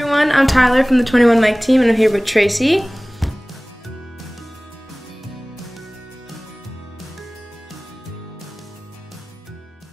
everyone, I'm Tyler from the 21 Mike team and I'm here with Tracy.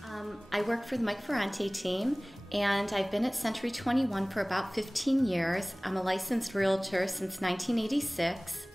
Um, I work for the Mike Ferrante team and I've been at Century 21 for about 15 years. I'm a licensed realtor since 1986.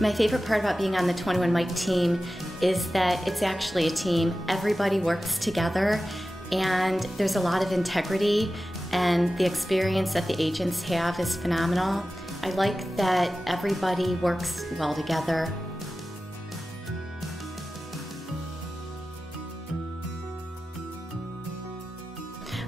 My favorite part about being on the 21 Mike team is that it's actually a team. Everybody works together and there's a lot of integrity and the experience that the agents have is phenomenal. I like that everybody works well together.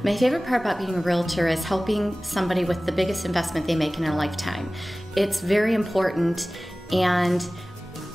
My favorite part about being a realtor is helping somebody with the biggest investment they make in a lifetime. It's very important and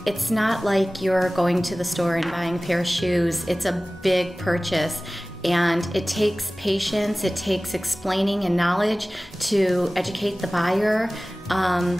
it's not like you're going to the store and buying a pair of shoes. It's a big purchase and it takes patience, it takes explaining and knowledge to educate the buyer, um,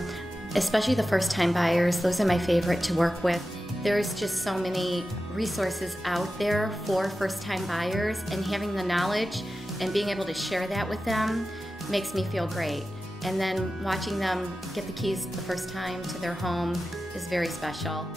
especially the first time buyers. Those are my favorite to work with. There's just so many resources out there for first time buyers, and having the knowledge and being able to share that with them makes me feel great. And then watching them get the keys the first time to their home is very special.